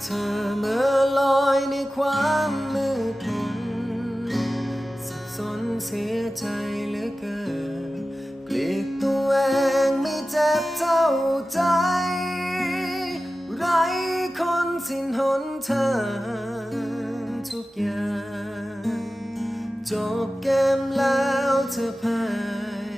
เธอเมื่อลอยในความมืดมนสับสนเสียใจเหลือเกินกลียดตัวเองไม่เจ็บเท่าใจ ไรคนสิ้นหนทางทุกอย่างจบเกมแล้วเธอพ่าย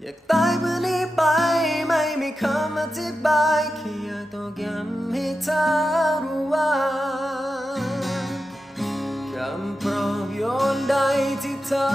อยากตายเพื่อ อธิบายแค่อยากตอกย้ำให้เธอรู้ว่าคำปลอบโยนใดที่เธอ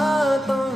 ต้อง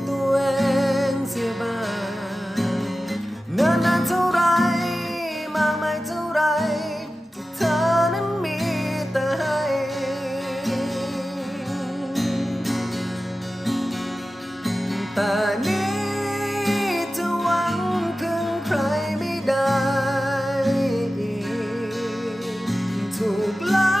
ถูกแล้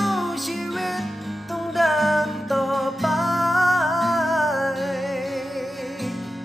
วชีวิตต้องเดินต่อไป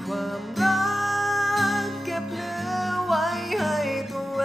ความรักเก็บเนื้อไว้ให้ตัวเอ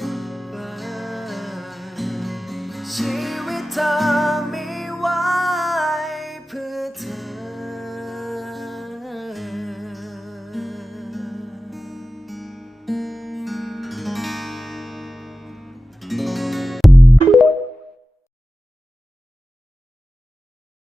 งชี